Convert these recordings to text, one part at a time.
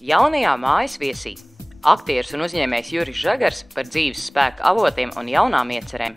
Jaunajā mājas viesī aktieris un uzņēmējs Juris Žagars par dzīves spēka avotiem un jaunām iecerēm.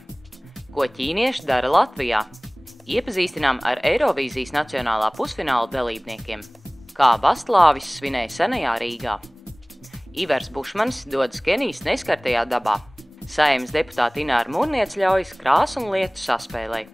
Ko ķīnieši dara Latvijā? Iepazīstinām ar Eirovīzijas nacionālā pusfināla dalībniekiem. Kā Vastlāvis svinēja senajā Rīgā. Ivers Bušmans dodas Kenijas neskartajā dabā. Saimnes deputāta Ināra Mūrniec ļaujas krāsu un lietu saspēlē.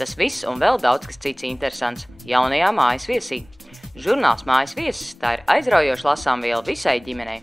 Tas viss un vēl daudz kas cits interesants jaunajā mājas viesī. Žurnāls mājas viesis tā ir aizraujoša lasām viela visai ģimenei.